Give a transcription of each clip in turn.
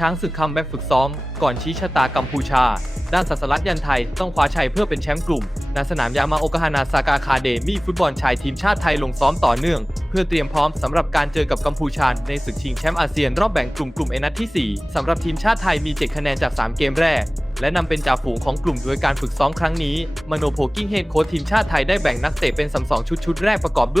ช้างศึกคัมแบ็กฝึกซ้อม ก่อนชี้ชะตากัมพูชา ด้านสัสลักยันไทยต้องคว้าชัยเพื่อเป็นแชมป์กลุ่มณสนามยามาโอกฮานาซากาคาเดมี่ฟุตบอลชายทีมชาติไทยลงซ้อมต่อเนื่อง เพื่อเตรียมพร้อมสำหรับการเจอกับกัมพูชาในศึกชิงแชมป์อาเซียนรอบแบ่งกลุ่มกลุ่มเอนัดที่ 4สำหรับทีมชาติไทยมี 7 คะแนนจาก 3 เกมแรก และนำเป็นจ่าฝูงของกลุ่มโดยการฝึกซ้อมครั้งนี้มโนโพกิ้งเฮดโค้ชทีมชาติไทยได้แบ่งนักเตะเป็นสำสองชุดชุดแรกประกอบด้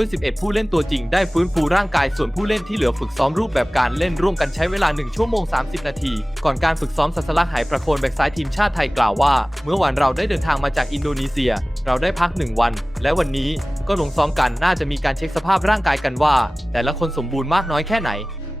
วย 11 ผู้เล่นตัวจริงได้ฟื้นฟูร่างกายส่วนผู้เล่นที่เหลือฝึกซ้อมรูปแบบการเล่นร่วมกันใช้เวลา 1 ชั่วโมง 30 นาที ก่อนการฝึกซ้อมสัสลักหายประโคนแบ็กซ้ายทีมชาติไทยกล่าวว่า เมื่อวานเราได้เดินทางมาจากอินโดนีเซีย เราได้พัก 1 วัน และวันนี้ก็ลงซ้อมกันน่าจะมีการเช็คสภาพร่างกายกันว่า แต่ละคนสมบูรณ์มากน้อยแค่ไหน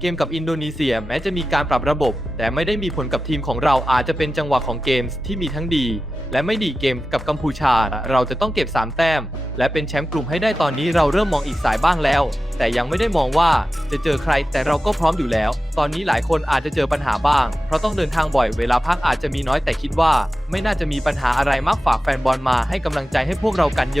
เกมกับอินโดนีเซียแม้จะมีการปรับระบบ แต่ไม่ได้มีผลกับทีมของเราอาจจะเป็นจังหวะของเกมส์ที่มีทั้งดี และไม่ดีเกมกับกัมพูชา เราจะต้องเก็บ 3 แต้ม และเป็นแชมป์กลุ่มให้ได้ตอนนี้เราเริ่มมองอีกสายบ้างแล้ว แต่ยังไม่ได้มองว่าจะเจอใครแต่เราก็พร้อมอยู่แล้ว ตอนนี้หลายคนอาจจะเจอปัญหาบ้าง เพราะต้องเดินทางบ่อยเวลาพักอาจจะมีน้อยแต่คิดว่า ไม่น่าจะมีปัญหาอะไรมากฝากแฟนบอลมาให้กำลังใจให้พวกเรากันเย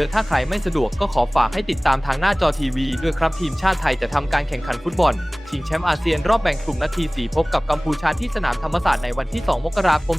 อะถ้าใครไม่สะดวกก็ขอฝากให้ติดตามทางหน้าจอทีวีด้วยครับทีมชาติไทยจะทำการแข่งขันฟุตบอล ชิงแชมป์อาเซียนรอบแบ่งกลุ่มนาที4พบกับกัมพูชาที่สนามธรรมศาสตร์ในวันที่ 2 มกราคม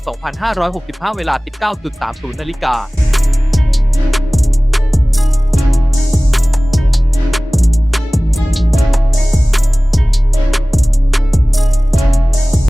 2565 เวลา 19.30 นาฬิกา